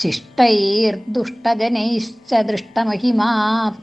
ശിഷ്ടൈർദുഷ്ടജനൈശ്ച ദൃഷ്ടമഹിമാ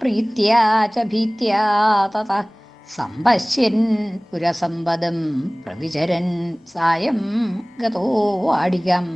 പ്രീത്യാ ച ഭീത്യാ തത സമ്പശ്യൻ പുരസമ്പദം പ്രവിചരൻ സായം ഗതോ വാടികം.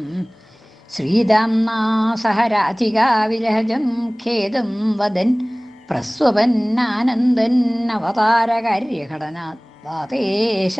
ശ്രീദാംനാ സഹ രാധികാ വിരഹജം ഖേദം വദൻ. പ്രസ്വപന്നാനന്ദൻ അവതാരകാര്യഘടനാത് വാതേശ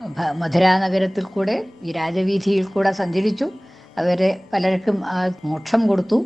സംരക്ഷമം ഭ- മധുരാ നഗരത്തിൽ കൂടെ ഈ രാജവീഥിയിൽ കൂടെ സഞ്ചരിച്ചു. അവരെ പലർക്കും ആ മോക്ഷം കൊടുത്തു.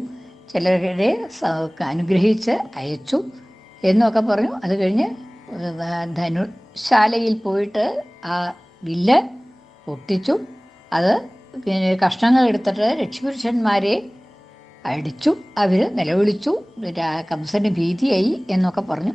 ചിലരെ അനുഗ്രഹിച്ച് അയച്ചു എന്നൊക്കെ പറഞ്ഞു. അത് കഴിഞ്ഞ് ധനുശാലയിൽ പോയിട്ട് ആ വില്ല് പൊട്ടിച്ചു. അത് പിന്നെ കഷ്ണങ്ങൾ എടുത്തിട്ട് രക്ഷിപുരുഷന്മാരെ അടിച്ചു. അവർ നിലവിളിച്ചു. കംസന് ഭീതിയായി എന്നൊക്കെ പറഞ്ഞു.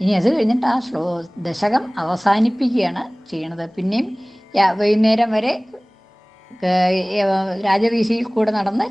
ഇനി അത് കഴിഞ്ഞിട്ട് ആ ശ്ലോ ദശകം അവസാനിപ്പിക്കുകയാണ് ചെയ്യണത്. പിന്നെയും വൈകുന്നേരം വരെ രാജവീശിയിൽ കൂടെ നടന്ന്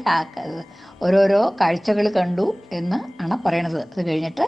ഓരോരോ കാഴ്ചകൾ കണ്ടു എന്ന് ആണ് പറയണത്. അത് കഴിഞ്ഞിട്ട്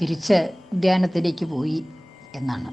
തിരിച്ച് ഉദ്യാനത്തിലേക്ക് പോയി എന്നാണ്.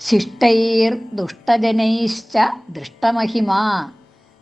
ശിഷ്ടൈർ ദുഷ്ടജനൈശ്ച ദൃഷ്ടമഹിമ.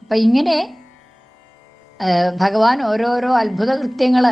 അപ്പം ഇങ്ങനെ ഭഗവാൻ ഓരോരോ അത്ഭുത കൃത്യങ്ങൾ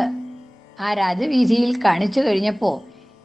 ആ രാജവീഥിയിൽ കാണിച്ചു കഴിഞ്ഞപ്പോൾ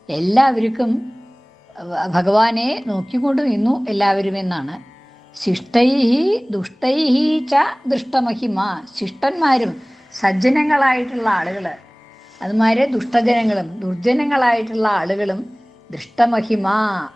എല്ലാവർക്കും ഭഗവാനെ നോക്കിക്കൊണ്ട് നിന്നു എല്ലാവരും എന്നാണ് ശിഷ്ടൈഹി ദുഷ്ടൈഹി ച ദൃഷ്ടമഹിമ. ശിഷ്ടന്മാരും സജ്ജനങ്ങളായിട്ടുള്ള ആളുകൾ അതുമാരെ ദുഷ്ടജനങ്ങളും ദുർജനങ്ങളായിട്ടുള്ള ആളുകളും ദൃഷ്ടമഹിമ.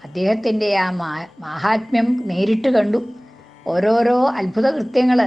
അദ്ദേഹത്തിന്റെ ആ മാ മാഹാത്മ്യം നേരിട്ട് കണ്ടു. ഓരോരോ അത്ഭുത കൃത്യങ്ങൾ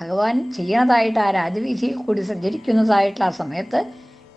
ഭഗവാൻ ചെയ്യണതായിട്ട് ആ രാജവീഥിയിൽ കൂടി സഞ്ചരിക്കുന്നതായിട്ടുള്ള ആ സമയത്ത്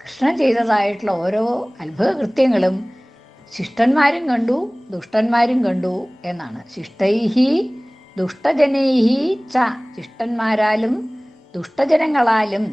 കൃഷ്ണൻ ചെയ്തതായിട്ടുള്ള ഓരോ അത്ഭുത കൃത്യങ്ങളും ശിഷ്ടന്മാരും കണ്ടു ദുഷ്ടന്മാരും കണ്ടു എന്നാണ്. ശിഷ്ടൈഹി ദുഷ്ടജനൈഹി ച ശിഷ്ടന്മാരാലും ദുഷ്ടജനങ്ങളാലും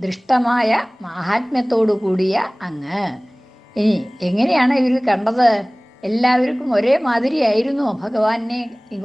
ദൃഷ്ടമായ മാഹാത്മ്യത്തോടു കൂടിയ അങ്ങ്. ഇനി എങ്ങനെയാണ് ഇവർ കണ്ടത്? എല്ലാവർക്കും ഒരേ മാതിരിയായിരുന്നു ഭഗവാനെ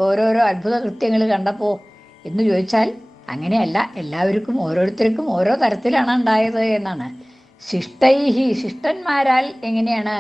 ഓരോരോ അത്ഭുത കൃത്യങ്ങൾ കണ്ടപ്പോൾ എന്ന് ചോദിച്ചാൽ അങ്ങനെയല്ല. എല്ലാവർക്കും ഓരോരുത്തർക്കും ഓരോ തരത്തിലാണ് ഉണ്ടായത് എന്നാണ്. ശിഷ്ടൈഹി ശിഷ്ടന്മാരാൽ എങ്ങനെയാണ്?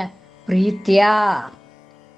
പ്രീത്യ.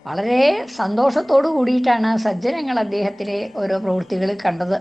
വളരെ സന്തോഷത്തോടു കൂടിയിട്ടാണ് സജ്ജനങ്ങൾ അദ്ദേഹത്തിലെ ഓരോ പ്രവൃത്തികൾ കണ്ടത്.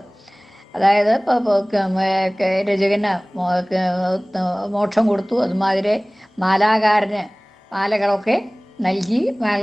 അതായത് ഇപ്പോൾ രചകന് മോക്ഷം കൊടുത്തു. അതുമാതിരി മാലാകാരന് മാലകളൊക്കെ നൽകി മാല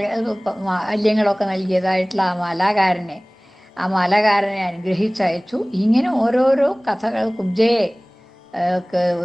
മാല്യങ്ങളൊക്കെ നൽകിയതായിട്ടുള്ള ആ മാലാകാരനെ ആ മാലാകാരനെ അനുഗ്രഹിച്ചയച്ചു. ഇങ്ങനെ ഓരോരോ കഥകൾ കുബ്ജയെ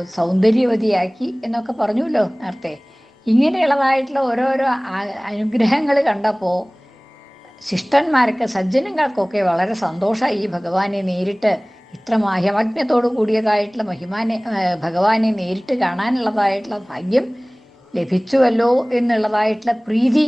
സൗന്ദര്യവതിയാക്കി എന്നൊക്കെ പറഞ്ഞുല്ലോ നേരത്തെ. ഇങ്ങനെയുള്ളതായിട്ടുള്ള ഓരോരോ അനുഗ്രഹങ്ങൾ കണ്ടപ്പോൾ ശിഷ്ടന്മാർക്ക് സജ്ജനങ്ങൾക്കൊക്കെ വളരെ സന്തോഷമായി ഈ ഭഗവാനെ നേരിട്ട് ഇത്ര മാഹ്യമജ്ഞത്തോടു കൂടിയതായിട്ടുള്ള മഹിമാനെ ഭഗവാനെ നേരിട്ട് കാണാനുള്ളതായിട്ടുള്ള ഭാഗ്യം ലഭിച്ചുവല്ലോ എന്നുള്ളതായിട്ടുള്ള പ്രീതി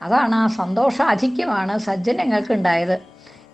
അതാണ് ആ സന്തോഷാധിക്യമാണ് സജ്ജനങ്ങൾക്ക് ഉണ്ടായത്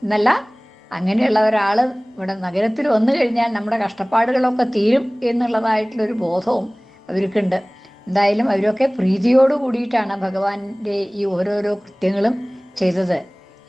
എന്നല്ല അങ്ങനെയുള്ള ഒരാൾ ഇവിടെ നഗരത്തിൽ വന്നു കഴിഞ്ഞാൽ നമ്മുടെ കഷ്ടപ്പാടുകളൊക്കെ തീരും എന്നുള്ളതായിട്ടുള്ളൊരു ബോധവും അവർക്കുണ്ട്. എന്തായാലും അവരൊക്കെ പ്രീതിയോട് കൂടിയിട്ടാണ് ഭഗവാന്റെ ഈ ഓരോരോ കൃത്യങ്ങളും ചെയ്തത്.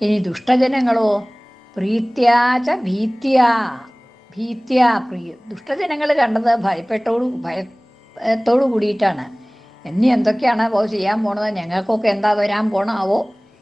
ഇനി ദുഷ്ടജനങ്ങളോ പ്രീത്യാച ഭീത്യ ഭീത്യ പ്രിയ ദുഷ്ടജനങ്ങൾ കണ്ടത് ഭയപ്പെട്ടോട് ഭയത്തോടു കൂടിയിട്ടാണ്. ഇനി എന്തൊക്കെയാണ് അപ്പോൾ ചെയ്യാൻ പോണത്? ഞങ്ങൾക്കൊക്കെ എന്താ വരാൻ പോണാവോ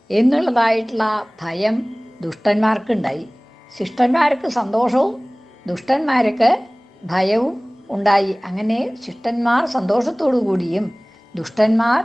എന്നുള്ളതായിട്ടുള്ള ഭയം ദുഷ്ടന്മാർക്കുണ്ടായി. ശിഷ്ടന്മാർക്ക് സന്തോഷവും ദുഷ്ടന്മാർക്ക് ഭയവും ഉണ്ടായി. അങ്ങനെ ശിഷ്ടന്മാർ സന്തോഷത്തോടു കൂടിയും ദുഷ്ടന്മാർ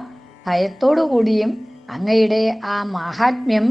ഭയത്തോടു കൂടിയും അങ്ങയുടെ ആ മാഹാത്മ്യം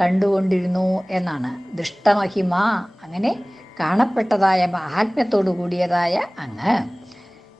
കണ്ടുകൊണ്ടിരുന്നു എന്നാണ്. ദുഷ്ടമഹിമ അങ്ങനെ കാണപ്പെട്ടതായ മാഹാത്മ്യത്തോടു കൂടിയതായ അങ്ങ്.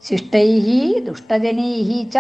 ശിഷ്ടൈഹി ദുഷ്ടജനൈഹി ച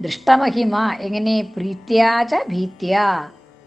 ദൃഷ്ടമഹിമ എങ്ങനെ പ്രീത്യാച ഭീത്യ.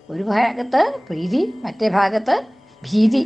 ഒരു ഭാഗത്ത് പ്രീതി മറ്റേ ഭാഗത്ത് ഭീതി.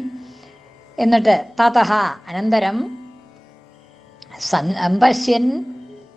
എന്നിട്ട് തതഹ അനന്തരം സമ്പശ്യൻ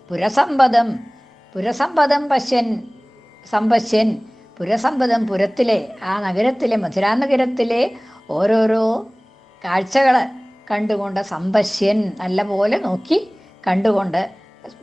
പുരസമ്പദം പുരസമ്പദം പശ്യൻ സമ്പശ്യൻ പുരസമ്പദം പുരത്തിലെ ആ നഗരത്തിലെ മധുരാ നഗരത്തിലെ ഓരോരോ കാഴ്ചകൾ കണ്ടുകൊണ്ട് സമ്പശ്യൻ നല്ലപോലെ നോക്കി കണ്ടുകൊണ്ട്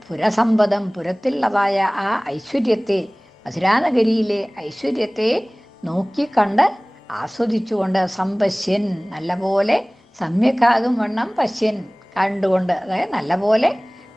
പുരസമ്പദം പുരത്തിലുള്ളതായ ആ ഐശ്വര്യത്തെ മധുരാനഗരിയിലെ ഐശ്വര്യത്തെ നോക്കിക്കണ്ട് ആസ്വദിച്ചുകൊണ്ട് സമ്പശ്യൻ നല്ലപോലെ സമ്യക്കാകും വണ്ണം പശ്യൻ കണ്ടുകൊണ്ട് അതായത് നല്ലപോലെ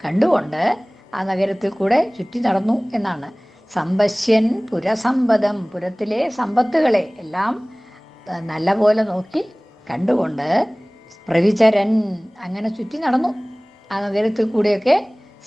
കണ്ടുകൊണ്ട് ആ നഗരത്തിൽ കൂടെ ചുറ്റി നടന്നു എന്നാണ്. സമ്പശ്യൻ പുരസമ്പദം പുരത്തിലെ സമ്പത്തുകളെ എല്ലാം നല്ലപോലെ നോക്കി കണ്ടുകൊണ്ട് പ്രവിചരൻ അങ്ങനെ ചുറ്റി നടന്നു. ആ നഗരത്തിൽ കൂടെയൊക്കെ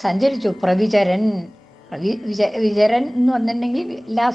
സഞ്ചരിച്ചു. പ്രവിചരൻ പ്രവി വിച വിചരൻ എന്ന് പറഞ്ഞിട്ടുണ്ടെങ്കിൽ എല്ലാ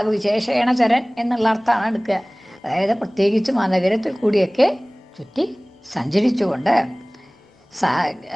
വിശേഷേണ ചരൻ എന്നുള്ള അർത്ഥമാണ് എടുക്കുക. അതായത് പ്രത്യേകിച്ച് നഗരത്തിൽ കൂടിയൊക്കെ ചുറ്റി സഞ്ചരിച്ചുകൊണ്ട്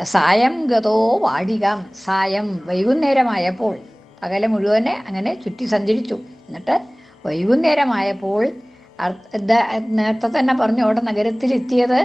സായം ഗതോ വാടികാം സായം വൈകുന്നേരമായപ്പോൾ പകല മുഴുവനെ അങ്ങനെ ചുറ്റി സഞ്ചരിച്ചു. എന്നിട്ട് വൈകുന്നേരമായപ്പോൾ നേരത്തെ തന്നെ പറഞ്ഞു അവിടെ നഗരത്തിലെത്തിയത്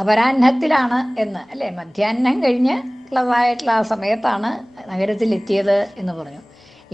അപരാഹ്നത്തിലാണ് എന്ന്. അല്ലേ? മധ്യാഹ്നം കഴിഞ്ഞ് ഉള്ളതായിട്ടുള്ള ആ സമയത്താണ് നഗരത്തിലെത്തിയത് എന്ന് പറഞ്ഞു.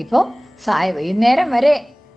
ഇപ്പോൾ സായ വൈകുന്നേരം വരെ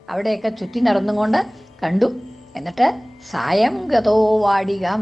അവിടെയൊക്കെ ചുറ്റി നടന്നുകൊണ്ട് കണ്ടു. എന്നിട്ട് സായം ഗതോ വാടികാം.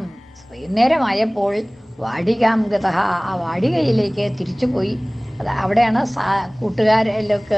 വൈകുന്നേരമായപ്പോൾ വാടികാം ഗത ആ വാടികയിലേക്ക് തിരിച്ചുപോയി അത് അവിടെയാണ് സാ കൂട്ടുകാരിലൊക്കെ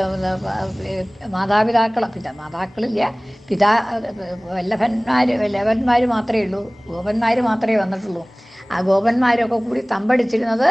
മാതാപിതാക്കൾ പിതാ മാതാക്കളില്ല. പിതാ വല്ലഭന്മാർ വല്ലഭന്മാർ മാത്രമേ ഉള്ളൂ. ഗോപന്മാർ മാത്രമേ വന്നിട്ടുള്ളൂ. ആ ഗോപന്മാരൊക്കെ കൂടി തമ്പടിച്ചിരുന്നത്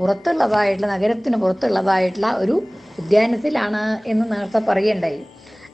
പുറത്തുള്ളതായിട്ടുള്ള നഗരത്തിന് പുറത്തുള്ളതായിട്ടുള്ള ഒരു ഉദ്യാനത്തിലാണ് എന്ന് നേരത്തെ പറയണ്ടായി.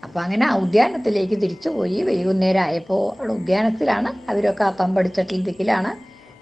അപ്പോൾ അങ്ങനെ ആ ഉദ്യാനത്തിലേക്ക് തിരിച്ചുപോയി വൈകുന്നേരം ആയപ്പോൾ അവിടെ ഉദ്യാനത്തിലാണ് അവരൊക്കെ ആ തമ്പടിച്ചട്ടിൽ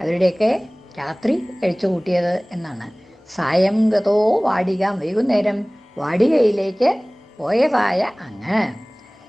അവരുടെയൊക്കെ രാത്രി കഴിച്ചു കൂട്ടിയത് എന്നാണ്. സായം ഗതോ വാടിക വൈകുന്നേരം വാടികയിലേക്ക് പോയതായ അങ്ങ്.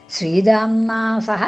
ശ്രീതാംനാ സഹ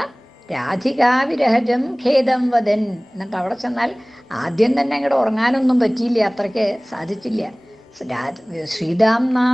രാധികാവിരഹജം ഖേദം വദൻ. എന്നിട്ട് അവിടെ ചെന്നാൽ ആദ്യം തന്നെ അങ്ങോട്ട് ഉറങ്ങാനൊന്നും പറ്റിയില്ല അത്രയ്ക്ക് സാധിച്ചില്ല. രാ-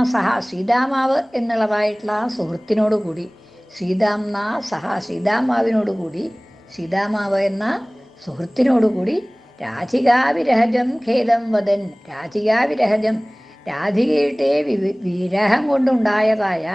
സഹ ശ്രീതാമാവ് എന്നുള്ളതായിട്ടുള്ള ആ സുഹൃത്തിനോട് കൂടി ശ്രീതാംനാ സഹ ശ്രീതാമാവിനോട് കൂടി ശ്രീതാമാവ് എന്ന സുഹൃത്തിനോട് കൂടി രാധികാവിരഹജം ഖേദം വദൻ. രാധികാവിരഹജം രാധികയുടെ വിരഹം കൊണ്ടുണ്ടായതായ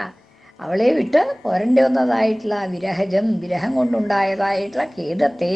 അവളെ വിട്ട് പോരേണ്ടി വന്നതായിട്ടുള്ള വിരഹജം വിരഹം കൊണ്ടുണ്ടായതായിട്ടുള്ള ഖേദത്തെ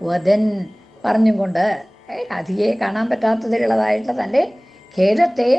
വധൻ പറഞ്ഞുകൊണ്ട് രാധികയെ കാണാൻ പറ്റാത്തതിലുള്ളതായിട്ടുള്ള തന്റെ ഖേദത്തെ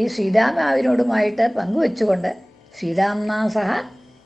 ഈ ശ്രീരാമാവിനോടുമായിട്ട് പങ്കുവെച്ചുകൊണ്ട് ശ്രീരാംനാ സഹ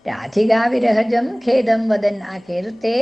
രാധികാവിരഹജം ഖേദം വദൻ ആ ഖേദത്തെ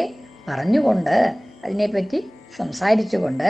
പറഞ്ഞുകൊണ്ട് അതിനെപ്പറ്റി സംസാരിച്ചുകൊണ്ട്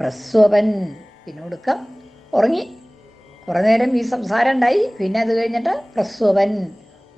പ്രസ്വപൻ പിന്നൊടുക്കം ഉറങ്ങി. കുറേ നേരം ഈ സംസാരം ഉണ്ടായി. പിന്നെ അത് കഴിഞ്ഞിട്ട് പ്രസ്വപൻ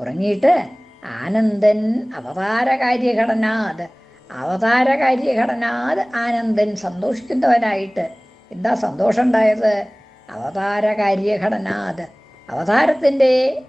ഉറങ്ങിയിട്ട് ആനന്ദൻ അവതാരകാര്യഘടനാത്. അവതാരകാര്യഘടനാത് ആനന്ദൻ സന്തോഷിക്കുന്നവനായിട്ട്. എന്താ സന്തോഷം ഉണ്ടായത് അവതാരകാര്യഘടനാത്. അവതാരത്തിന്റെ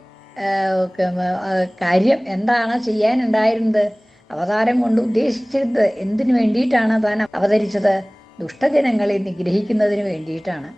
കാര്യം എന്താണ് ചെയ്യാനുണ്ടായിരുന്നത്? അവതാരം കൊണ്ട് ഉദ്ദേശിച്ചത് എന്തിനു വേണ്ടിയിട്ടാണ് താൻ അവതരിച്ചത്? ദുഷ്ടജനങ്ങളെ നിഗ്രഹിക്കുന്നതിന് വേണ്ടിയിട്ടാണ്.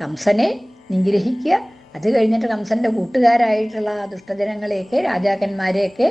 കംസനെ നിഗ്രഹിക്കുക അത് കഴിഞ്ഞിട്ട് കംസന്റെ കൂട്ടുകാരായിട്ടുള്ള ആ ദുഷ്ടജനങ്ങളെയൊക്കെ രാജാക്കന്മാരെയൊക്കെ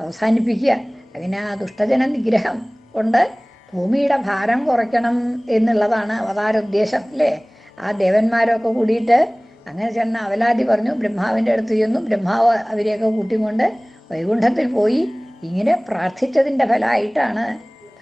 അവസാനിപ്പിക്കുക. അങ്ങനെ ആ ദുഷ്ടജന നിഗ്രഹം കൊണ്ട് ഭൂമിയുടെ ഭാരം കുറയ്ക്കണം എന്നുള്ളതാണ് അവതാര ഉദ്ദേശം അല്ലേ? ആ ദേവന്മാരൊക്കെ കൂടിയിട്ട് അങ്ങനെ ചെന്ന അവലാതി പറഞ്ഞു ബ്രഹ്മാവിന്റെ അടുത്ത് ചെന്നു ബ്രഹ്മാവ് അവരെയൊക്കെ കൂട്ടിക്കൊണ്ട് വൈകുണ്ഠത്തിൽ പോയി ഇങ്ങനെ പ്രാർത്ഥിച്ചതിന്റെ ഫലമായിട്ടാണ്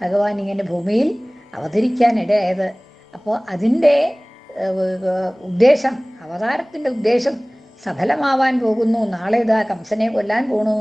ഭഗവാൻ ഇങ്ങനെ ഭൂമിയിൽ അവതരിക്കാനിടയായത്. അപ്പോൾ അതിന്റെ ഉദ്ദേശം അവതാരത്തിന്റെ ഉദ്ദേശം സഫലമാവാൻ പോകുന്നു. നാളെ ഇതാ കംസനെ കൊല്ലാൻ പോണു.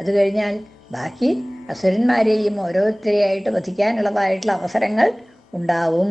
അത് കഴിഞ്ഞാൽ ബാക്കി അസുരന്മാരെയും ഓരോരുത്തരെയായിട്ട് വധിക്കാനുള്ളതായിട്ടുള്ള അവസരങ്ങൾ ഉണ്ടാവും.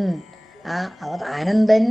ആ അവ ആനന്ദൻ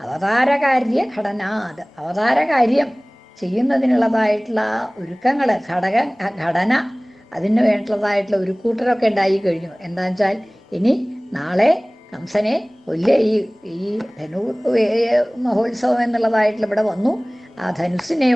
അവതാരകാര്യ ഘടന അത് അവതാരകാര്യം ചെയ്യുന്നതിനുള്ളതായിട്ടുള്ള ഒരുക്കങ്ങൾ ഘടക ഘടന അതിന് വേണ്ടതായിട്ടുള്ള ഒരു കൂട്ടരൊക്കെ ഉണ്ടായി കഴിഞ്ഞു. എന്താണെന്ന് വെച്ചാൽ ഇനി നാളെ കംസനെ കൊല്ലേ. ഈ ഈ ധനു മഹോത്സവം എന്നുള്ളതായിട്ടുള്ള ഇവിടെ വന്നു. ആ ധനുസിനെ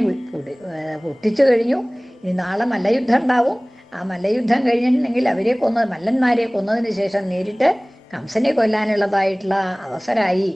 പൊട്ടിച്ചു കഴിഞ്ഞു. ഇനി നാളെ മല്ലയുദ്ധം ഉണ്ടാവും. ആ മല്ലയുദ്ധം കഴിഞ്ഞിട്ടുണ്ടെങ്കിൽ അവരെ കൊന്ന മല്ലന്മാരെ കൊന്നതിന് ശേഷം നേരിട്ട് കംസനെ കൊല്ലാനുള്ളതായിട്ടുള്ള അവസരമായി.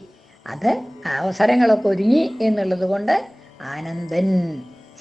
അത് അവസരങ്ങളൊക്കെ ഒരുങ്ങി എന്നുള്ളത് കൊണ്ട് ആനന്ദൻ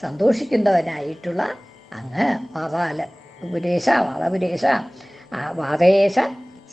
സന്തോഷിക്കുന്നവനായിട്ടുള്ള അങ്ങ് വാതാല ഉപദേശ വാതപുരേശ ആ വാദേശ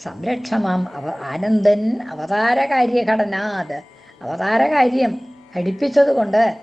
സംരക്ഷമാം അവ ആനന്ദൻ അവതാരകാര്യഘടനാത്. അവതാരകാര്യം ഘടിപ്പിച്ചത് കൊണ്ട്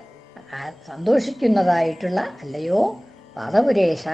സന്തോഷിക്കുന്നതായിട്ടുള്ള അല്ലയോ പാദപുരേഷ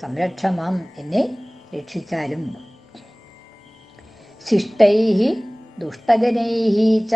സംരക്ഷമാം എന്നെ രക്ഷിച്ചാലും. ശിഷ്ടൈ ദുഷ്ടജനൈ ച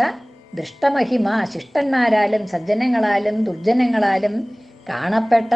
ദൃഷ്ടമഹിമ. ശിഷ്ടന്മാരാലും സജ്ജനങ്ങളാലും ദുർജനങ്ങളാലും കാണപ്പെട്ട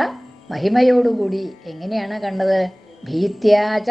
മഹിമയോടുകൂടി എങ്ങനെയാണ് കണ്ടത്? ഭീത്യാച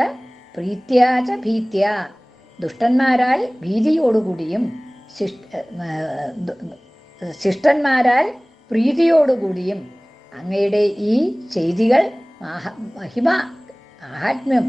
പ്രീത്യാച ഭീത്യ. ദുഷ്ടന്മാരാൽ ഭീതിയോടുകൂടിയും ശിഷ്ടന്മാരാൽ പ്രീതിയോടുകൂടിയും അങ്ങയുടെ ഈ ചെയ്തികൾ മഹ- മഹിമ മഹാത്മ്യം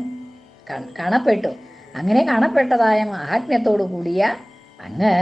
കാണപ്പെട്ടു. അങ്ങനെ കാണപ്പെട്ടതായ മഹാത്മ്യത്തോടു കൂടിയ അങ്ങ്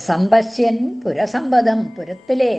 സമ്പശ്യൻ പുരസമ്പദം പുരത്തിലെ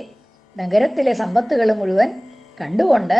നഗരത്തിലെ സമ്പത്തുകൾ മുഴുവൻ കണ്ടുകൊണ്ട്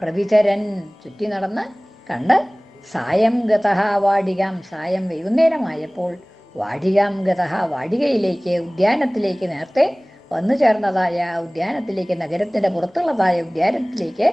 പ്രവിചരൻ ചുറ്റി നടന്ന് കണ്ട് സായം ഗതഹ വാടികാം സായം വൈകുന്നേരമായപ്പോൾ വാടികാം ഗതഹ വാടികയിലേക്ക് ഉദ്യാനത്തിലേക്ക് നേരത്തെ വന്നു ചേർന്നതായ ഉദ്യാനത്തിലേക്ക് നഗരത്തിന്റെ പുറത്തുള്ളതായ ഉദ്യാനത്തിലേക്ക്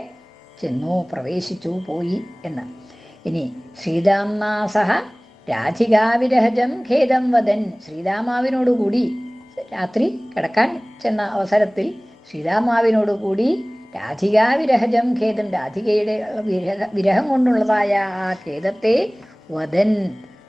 ചെന്നു പ്രവേശിച്ചു പോയി എന്ന്. ഇനി ശ്രീരാംനാസഹ രാധികാവിരഹജം ഖേദം വദൻ ശ്രീരാമാവിനോടുകൂടി രാത്രി കിടക്കാൻ ചെന്ന അവസരത്തിൽ ശ്രീരാമാവിനോടുകൂടി രാധികാവിരഹജം ഖേദം. രാധികയുടെ വിരഹ വിരഹം കൊണ്ടുള്ളതായ ആ ഖേദത്തെ വദൻ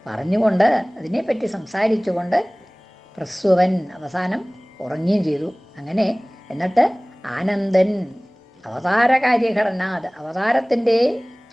പറഞ്ഞുകൊണ്ട് അതിനെപ്പറ്റി സംസാരിച്ചുകൊണ്ട് പ്രസ്വവൻ അവസാനം ഉറങ്ങുകയും ചെയ്തു. അങ്ങനെ എന്നിട്ട് ആനന്ദൻ അവതാര കാര്യഘടന അത് അവതാരത്തിന്റെ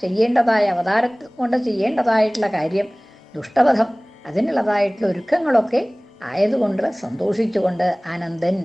ചെയ്യേണ്ടതായ അവതാരത്തെ കൊണ്ട് ചെയ്യേണ്ടതായിട്ടുള്ള കാര്യം ദുഷ്ടവധം അതിനുള്ളതായിട്ടുള്ള ഒരുക്കങ്ങളൊക്കെ ആയതുകൊണ്ട് സന്തോഷിച്ചുകൊണ്ട് ആനന്ദൻ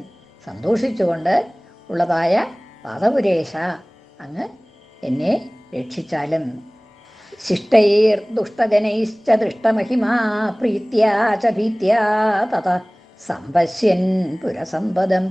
സന്തോഷിച്ചുകൊണ്ട് ഉള്ളതായ പാദപുരേശ. അങ്ങ് എന്നെ രക്ഷിച്ചാലും ശിഷ്ടൈർ ദുഷ്ടജനൈശ്ച ദൃഷ്ടമഹിമാ പ്രീത്യാ ച ഭീത്യാ തഥ സമ്പശ്യൻ പുരസമ്പദം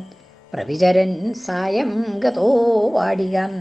പ്രവിചരൻ സായം ഗതോ വാടികം.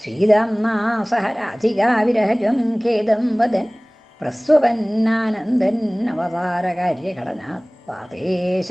ശ്രീരാംനാ സഹ രാധികാവിരഹജം ഖേദം വദൻ പ്രസ്വപന്നാനന്ദൻ അവതാരകാര്യഘടന പാതേശ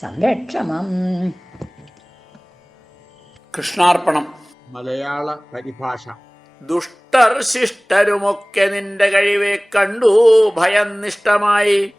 സംരക്ഷമം. കൃഷ്ണാർപ്പണം. മലയാള പരിഭാഷ. ദുഷ്ടർ ശിഷ്ടരുമൊക്കെ നിന്റെ കഴിവെ കണ്ടു ഭയം നിഷ്ഠമായി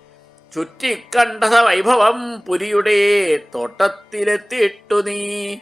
ചുറ്റിക്കണ്ടത വൈഭവം പുരിയുടെ തോട്ടത്തിലെത്തിയിട്ടു നീ.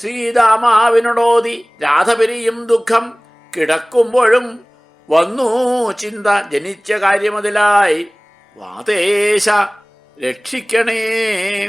ശ്രീരാമാവിനോടോതി രാധപിരിയും ദുഃഖം കിടക്കുമ്പോഴും വന്നു ചിന്ത ജനിച്ച കാര്യമതിലായി. വാതേശ രക്ഷിക്കണേ.